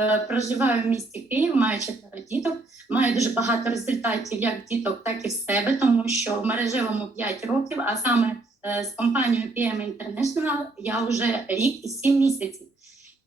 Е, Проживаю в місті Київ, маю четверо діток. Маю дуже багато результатів як діток, так і в себе, тому що в мережевому 5 років, а саме е, з компанією PM International я вже рік і 7 місяців.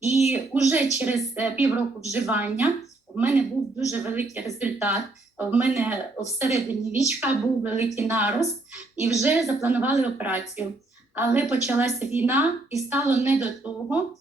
І вже через е, півроку вживання в мене був дуже великий результат. В мене всередині вічка був великий нарост, і вже запланували операцію. Але почалася війна і стало не до того.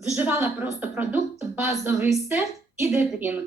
Е, вживала просто продукт базовий сет і дедрінг.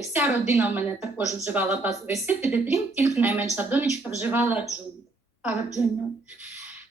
Вся родина в мене також вживала базовий сет і дедрінг, тільки найменша донечка вживала джун.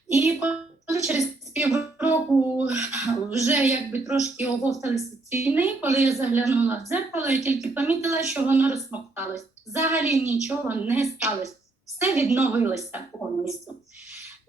І коли через півроку вже якби трошки оговталися ціни, коли я заглянула в дзеркало, я тільки помітила, що воно розсмокталось. Взагалі нічого не сталося. Все відновилося повністю.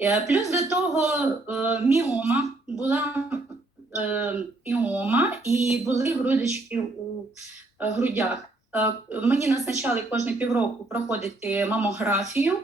Е, Плюс до того е, міома була е, і були грудочки у е, грудях. Е, Мені назначали кожні півроку проходити мамографію, е,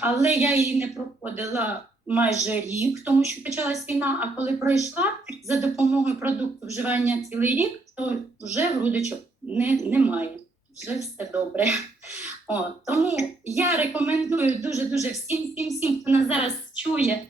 але я її не проходила майже рік, тому що почалась війна. А коли пройшла за допомогою продукту вживання цілий рік, то вже грудочок не, немає. Вже все добре. О, тому я рекомендую дуже дуже всім, всім, всім, хто нас зараз чує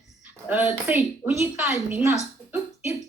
цей унікальний наш продукт від.